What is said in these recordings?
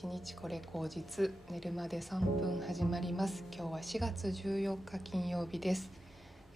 一日これ口実寝るまで3分始まります。今日は4月14日金曜日です、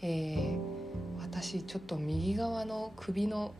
えー、私ちょっと右側の首の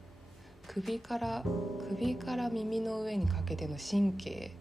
首から首から耳の上にかけての神経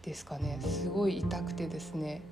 ですかね。すごい痛くてですね。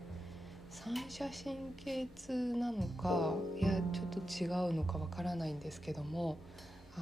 三者神経痛なのかいやちょっと違うのかわからないんですけども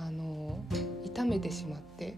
あの痛めてしまって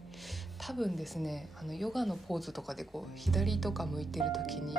多分ですねあのヨガのポーズとかでこう左とか向いてる時にい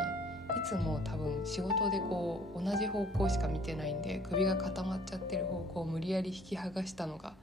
つも多分仕事でこう同じ方向しか見てないんで首が固まっちゃってる方向を無理やり引き剥がしたのが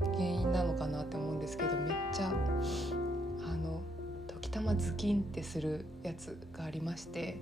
原因なのかなって思うんですけどめっちゃあの時たまズキンってするやつがありまして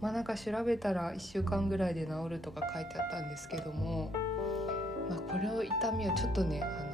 まあなんか調べたら1週間ぐらいで治るとか書いてあったんですけども、まあ、これを痛みはちょっとねあ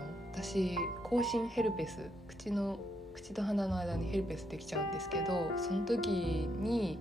私口唇ヘルペス口の口と鼻の間にヘルペスできちゃうんですけどその時に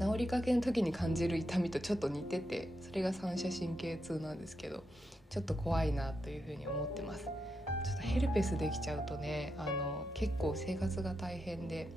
治りかけの時に感じる痛みとちょっと似ててそれが三者神経痛なんですけどちょっと怖いなというふうに思ってます。ちょっとヘルペスできちゃうとねあの結構生活が大変で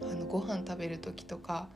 あのご飯食べる時とか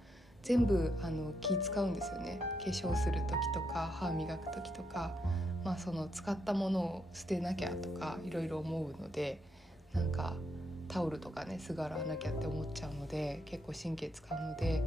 全部あの気使うんですよね。化粧する時とか歯磨く時とかまあ、その使ったものを捨てなきゃとかいろいろ思うのでなんかタオルとかねすぐ洗わなきゃって思っちゃうので結構神経使うので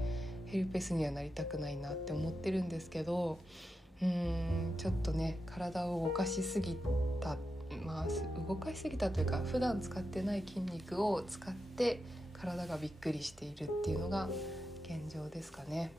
ヘルペスにはなりたくないなって思ってるんですけどうーんちょっとね体を動かしすぎたまあ動かしすぎたというか普段使ってない筋肉を使って体がびっくりしているっていうのが現状ですかね。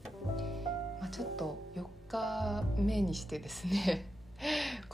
まあ、ちょっと4日目にしてですね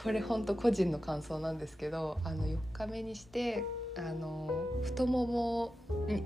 これほんと個人の感想なんですけどあの4日目にしてあの太もも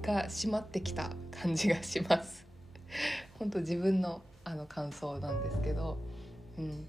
が締まってきた感じがします。本当自分のあの感想なんですけど、うん、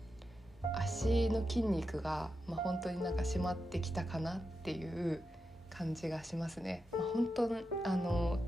足の筋肉が、まあ、本当になんか締まってきたかなっていう感じがしますね。まあ、本当あの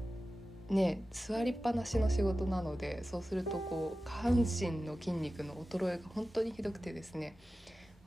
ね座りっぱなしの仕事なのでそうするとこう下半身の筋肉の衰えが本当にひどくてですね。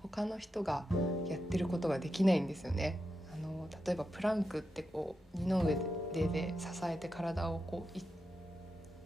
他の人がやってることができないんですよね。あの例えばプランクってこう二の上でで支えて体をこう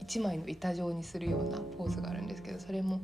一枚の板状にするようなポーズがあるんですけどそれも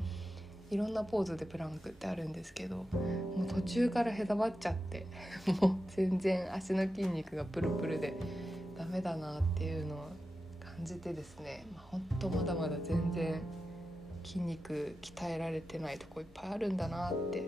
いろんなポーズでプランクってあるんですけどもう途中からへたばっちゃって もう全然足の筋肉がプルプルでダメだなっていうのを感じてですね、まあ、ほんとまだまだ全然筋肉鍛えられてないとこいっぱいあるんだなって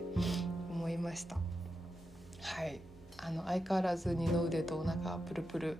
思いました。はい。あの相変わらず二の腕とお腹プルプル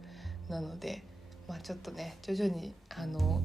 なのでまあちょっとね徐々にあの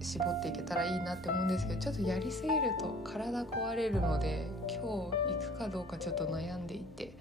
絞っていけたらいいなって思うんですけどちょっとやりすぎると体壊れるので今日行くかどうかちょっと悩んでいて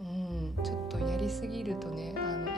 うんちょっとやりすぎるとねあの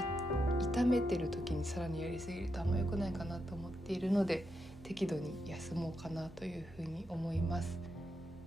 痛めてる時にさらにやりすぎるとあんま良くないかなと思っているので適度に休もうかなというふうに思います。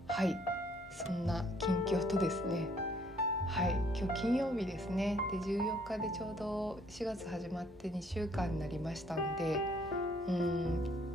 はい。そんな近況とですね。はい。今日金曜日ですね。で14日でちょうど4月始まって2週間になりましたんでうん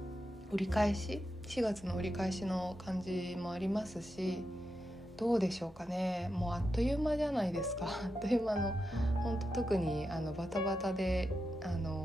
折り返し？4月の折り返しの感じもありますしどうでしょうかね。もうあっという間じゃないですか。あっという間の本当特にあのバタバタであの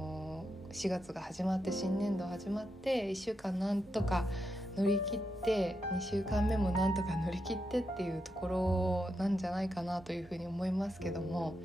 4月が始まって新年度始まって1週間なんとか乗り切って2週間目もなんとか乗り切ってっていうところなんじゃないかなというふうに思いますけども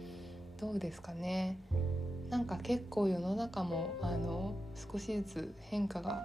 どうですかね？なんか結構世の中もあの少しずつ変化が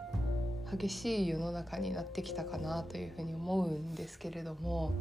激しい世の中になってきたかなというふうに思うんですけれども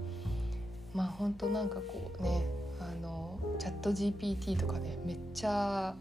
まあ本当なんかこうねあのチャット GPT とかねめっちゃ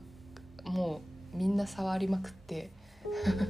もうみんな触りまくって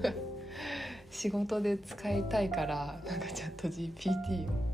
仕事で使いたいからなんかチャット GPT を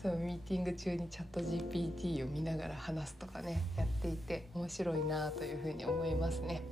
そのミーティング中にチャット GPT を見ながら話すとかねやっていて面白いなというふうに思いますね。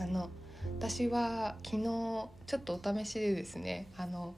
あの私は昨日ちょっとお試しでですねあの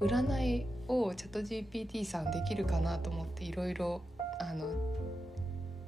占いをチャット GPT さんできるかなと思っていろいろ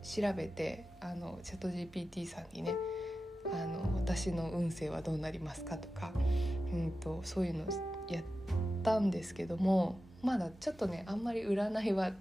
調べてあのチャット GPT さんにねあの私の運勢はどうなりますかとか、うんと、そういうのやったんですけどもまだちょっとねあんまり占いは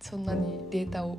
そんなにデータを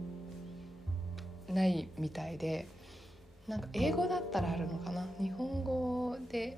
ないみたいでなんか英語だったらあるのかな日本語で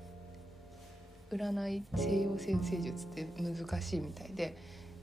占い西洋先生術って難しいみたいで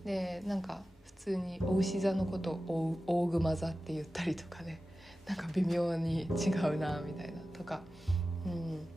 でなんか普通にお牛座のことを大熊座って言ったりとかねなんか微妙に違うなみたいなとか、うん、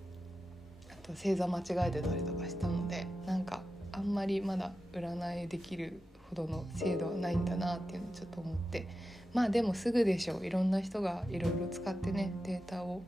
あと星座間違えてたりとかしたのでなんかあんまりまだ占いできるほどの精度はないんだなっていうのをちょっと思って。まあでもすぐでしょう。いろんな人がいろいろ使ってねデータを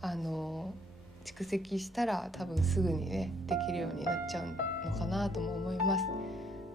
あの蓄積したら多分すぐにねできるようになっちゃうのかなとも思います。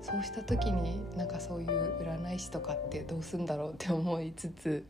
そうした時になんかそういう占い師とかってどうすんだろうって思いつつ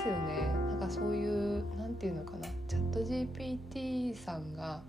ですよね。なんかそういう何て言うのかな。チャット GPT さんが、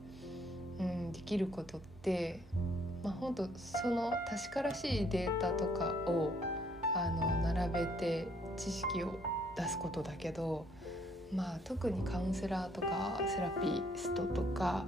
うん、できることってまあ本当その確からしいデータとかをあの並べて知識を出すことだけどまあ、特にカウンセラーとかセラピストとか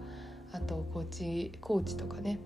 あとコーチコーチとかね、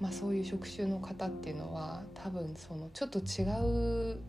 まあ、そういう職種の方っていうのは多分そのちょっと違う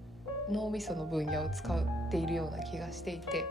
脳みその分野を使っているような気がしていて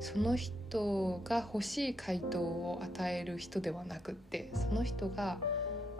その人が欲しい回答を与える人ではなくってその人が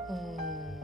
うん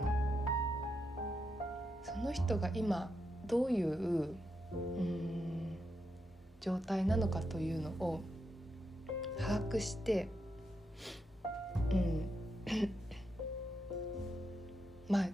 その人が今どういううん状態なのかというのを把握してうん まあ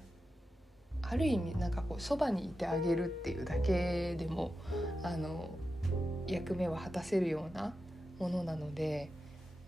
ある意味なんかこうそばにいてあげるっていうだけでもあの役目を果たせるようなものなので、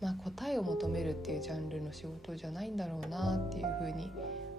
まあ、答えを求めるっていうジャンルの仕事じゃないんだろうなっていうふうに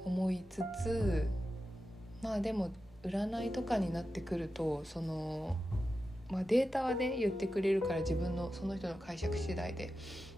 思いつつまあでも占いとかになってくるとそのまあ、データはね言ってくれるから自分のその人の解釈次第で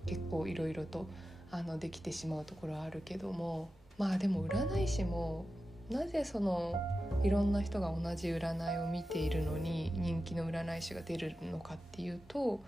結構いろいろとあのできてしまうところはあるけどもまあでも占い師もなぜそのいろんな人が同じ占いを見ているのに人気の占い師が出るのかっていうと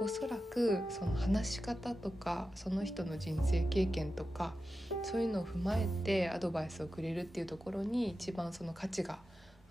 おそらくその話し方とかその人の人生経験とかそういうのを踏まえてアドバイスをくれるっていうところに一番その価値が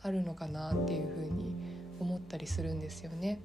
あるのかなっていうふうに思ったりするんですよね。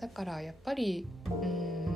だからやっぱりうん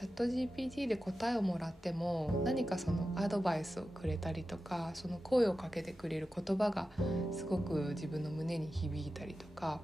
チャット GPT で答えをもらっても何かそのアドバイスをくれたりとかその声をかけてくれる言葉がすごく自分の胸に響いたりとか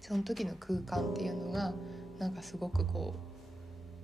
その時の空間っていうのがなんかすごくこ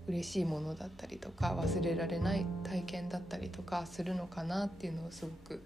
う嬉しいものだったりとか忘れられない体験だったりとかするのかなっていうのをすごく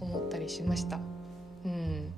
思ったりしました。うん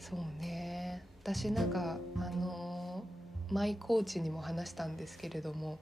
そうね私なんかあのマイコーチにも話したんですけれども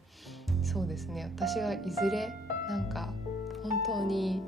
そうですね私がいずれなんか本当に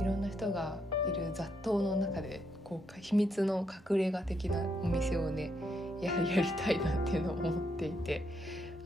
いろんな人がいる雑踏の中でこう秘密の隠れ家的なお店をねや やりたいなっていうのを思っていて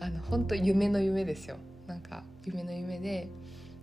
あの本当夢の夢ですよなんか夢の夢で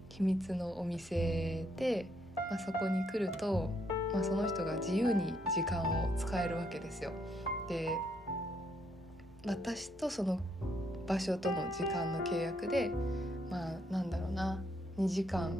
秘密のお店で、まあ、そこに来るとまあ、その人が自由に時間を使えるわけですよ。で私とその場所との時間の契約でまあなんだろうな2時間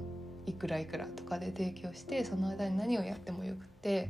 いくらいくらとかで提供してその間に何をやってもよくて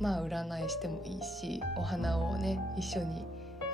まあ占いしてもいいしお花をね一緒に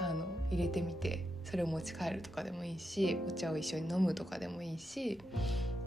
あの入れてみてそれを持ち帰るとかでもいいしお茶を一緒に飲むとかでもいいし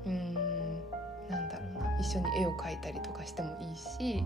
うーんなんだろうな一緒に絵を描いたりとかしてもいいし、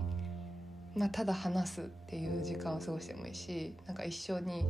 まあ、ただ話すっていう時間を過ごしてもいいしなんか一緒に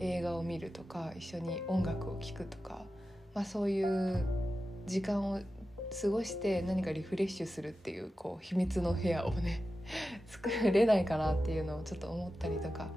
映画を見るとか一緒に音楽を聴くとか、まあ、そういう時間を過ごして何かリフレッシュするっていうこう秘密の部屋をね 作れないかなっていうのをちょっと思ったりとか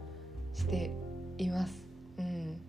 しています。うん、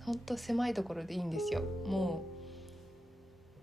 ほんと狭いところでいいんですよ。も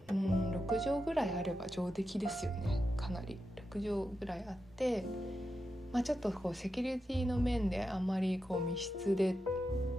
ううん6畳ぐらいあれば上出来ですよね。かなり。6畳ぐらいあって、まあ、ちょっとこうセキュリティの面であんまりこう密室で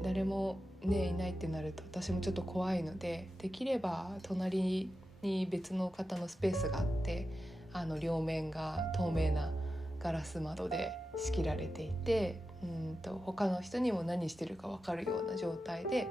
誰もねいないってなると私もちょっと怖いのでできれば隣に別の方のスペースがあってあの両面が透明なガラス窓で仕切られていてうんと他の人にも何してるか分かるような状態で、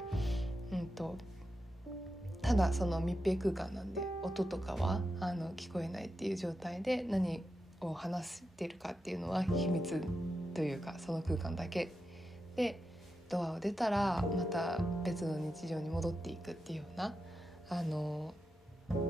うんとただその密閉空間なんで音とかはあの聞こえないっていう状態で何を話してるかっていうのは秘密というかその空間だけでドアを出たらまた別の日常に戻っていくっていうようなあの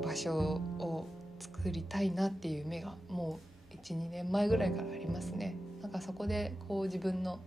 場所を作りたいなっていう目がもう12年前ぐらいからありますね。なんかそこでこう自分の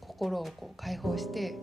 心をこう解放して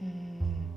うん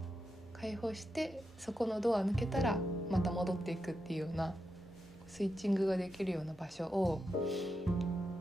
解放してそこのドア抜けたらまた戻っていくっていうようなスイッチングができるような場所を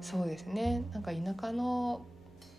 そうですねなんか田舎の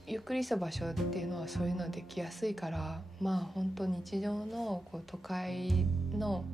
ゆっくりした場所っていうのはそういうのできやすいからまあ本当日常のこう都会の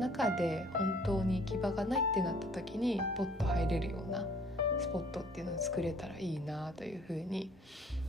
中で本当に行き場がないってなった時にポッと入れるようなスポットっていうのを作れたらいいなというふうに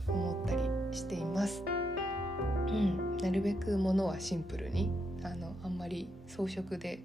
思ったりしています。うん、なるべくものはシンプルにあのあんまり装飾で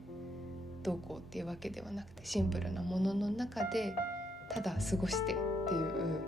どうこうっていうわけではなくてシンプルなものの中でただ過ごしてっていう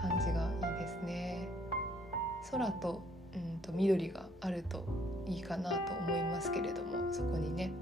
感じがいいですね。空と,、うん、と緑があるといいかなと思いますけれどもそこにね。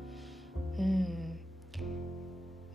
うん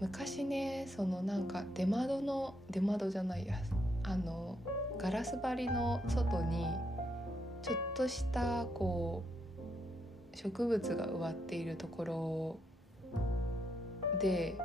昔ねそのなんか出窓の出窓じゃないやあのガラス張りの外にちょっとしたこう植物が植わっているところで、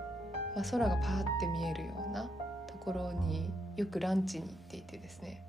まあ、空がパーって見えるようなところによくランチに行っていてですね。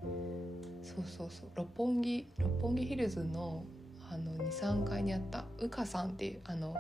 そうそうそう。六本木六本木ヒルズのあの23階にあったうかさんっていうあの化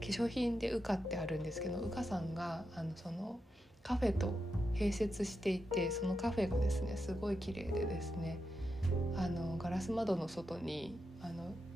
粧品でうかってあるんですけどうかさんがあのそのカフェと併設していてそのカフェがですねすごい綺麗でですねあのガラス窓の外に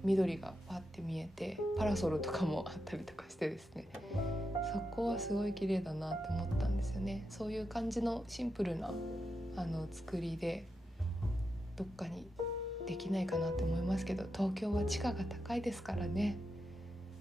緑がパッて見えてパラソルとかもあったりとかしてですね。そこはすごい綺麗だなって思ったんですよね。そういう感じのシンプルなあの作りでどっかにできないかなって思いますけど東京は地価が高いですからね。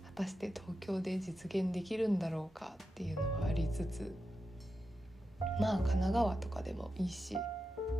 果たして東京で実現できるんだろうかっていうのはありつつまあ神奈川とかでもいいし。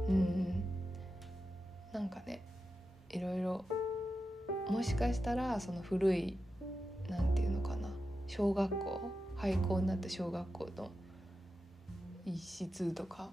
うんなんかねいろいろもしかしたらその古いなんていうのかな小学校廃校になった小学校の一室とか。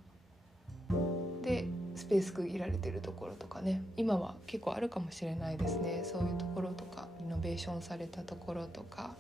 でスペース区切られてるところとかね。今は結構あるかもしれないですね。そういうところとかリノベーションされたところとか。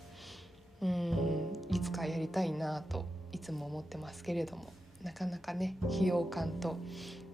うんいつかやりたいなといつも思ってますけれども。なかなかね費用感と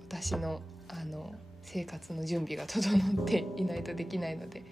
私のあの生活の準備が整っていないとできないので、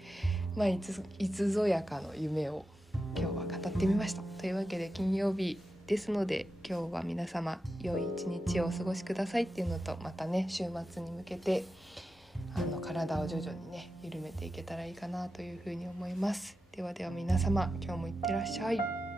まあ、いついつぞやかの夢を今日は語ってみました。というわけで金曜日ですので今日は皆様良い一日をお過ごしくださいっていうのとまたね週末に向けてあの体を徐々にね緩めていけたらいいかなというふうに思います。ではでは皆様今日もいってらっしゃい。